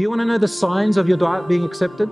Do you want to know the signs of your dua being accepted?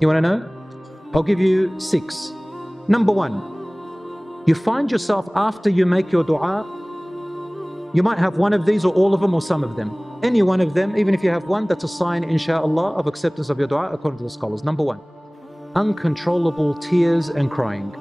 You want to know? I'll give you six. Number one, you find yourself after you make your dua, you might have one of these or all of them or some of them. Any one of them, even if you have one, that's a sign, inshallah, of acceptance of your dua according to the scholars. Number one, uncontrollable tears and crying.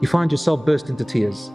You find yourself burst into tears.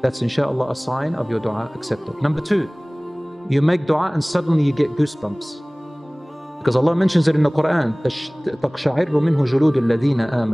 That's inshallah a sign of your dua accepted. Number two, you make dua and suddenly you get goosebumps. Because Allah mentions it in the Quran.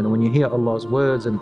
When you hear Allah's words and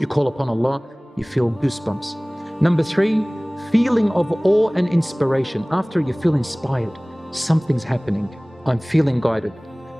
you call upon Allah, you feel goosebumps. Number three, feeling of awe and inspiration. After you feel inspired, something's happening. I'm feeling guided.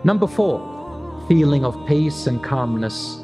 Number four, feeling of peace and calmness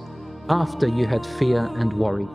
after you had fear and worry.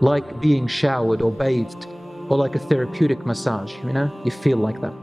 Like being showered or bathed or like a therapeutic massage, you know, you feel like that.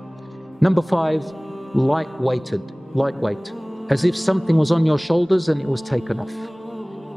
Number five, light-weighted, lightweight, as if something was on your shoulders and it was taken off.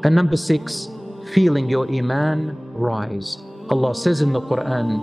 And number six, feeling your iman rise. Allah says in the Quran,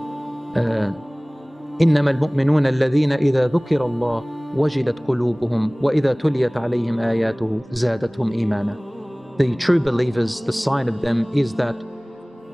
إنما المؤمنون الذين إذا ذكر الله وجلت قلوبهم وإذا تليت عليهم آياته زادتهم إيمانا. The true believers, the sign of them is that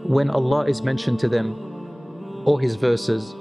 when Allah is mentioned to them or His verses,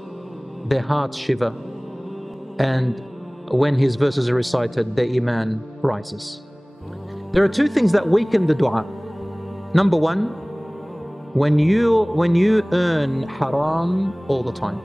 their hearts shiver and when his verses are recited, the iman rises. There are two things that weaken the dua. Number one, when you when you earn haram all the time.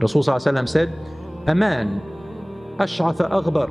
Rasul said, a man, ash'atha aghbar,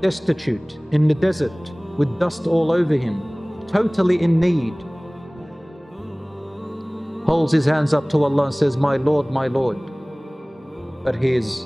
destitute, in the desert, with dust all over him, totally in need, holds his hands up to Allah and says, My Lord, my Lord. But his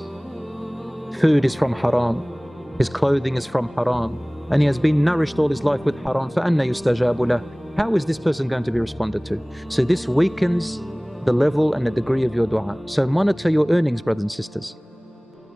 food is from haram, his clothing is from haram, and he has been nourished all his life with haram. فَأَنَّ يُسْتَجَابُ لَهُ How is this person going to be responded to? So this weakens the level and the degree of your dua. So monitor your earnings, brothers and sisters.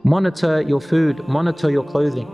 Monitor your food, monitor your clothing.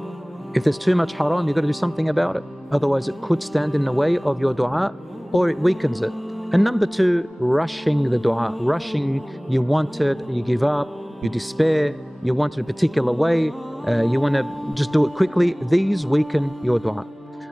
If there's too much haram, you've got to do something about it. Otherwise, it could stand in the way of your dua or it weakens it. And number two, rushing the dua. Rushing, you want it, you give up, you despair, you want it a particular way, uh, you want to just do it quickly, these weaken your dua.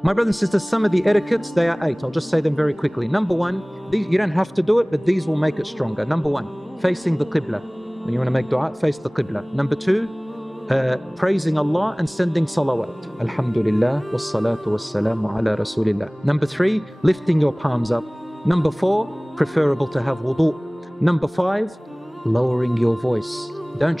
My brothers and sisters, some of the etiquettes, they are eight. I'll just say them very quickly. Number one, these, you don't have to do it, but these will make it stronger. Number one, facing the Qibla. When you want to make dua, face the Qibla. Number two, uh, praising Allah and sending salawat. Alhamdulillah, wassalatu wassalamu ala rasulillah. Number three, lifting your palms up. Number four, preferable to have wudu. Number five, lowering your voice. Don't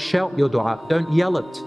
shout your dua, don't yell it.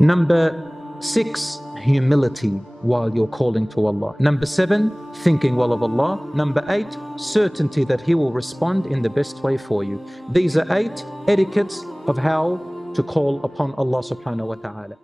Number six, humility while you're calling to Allah. Number seven, thinking well of Allah. Number eight, certainty that He will respond in the best way for you. These are eight etiquettes of how to call upon Allah subhanahu wa ta'ala.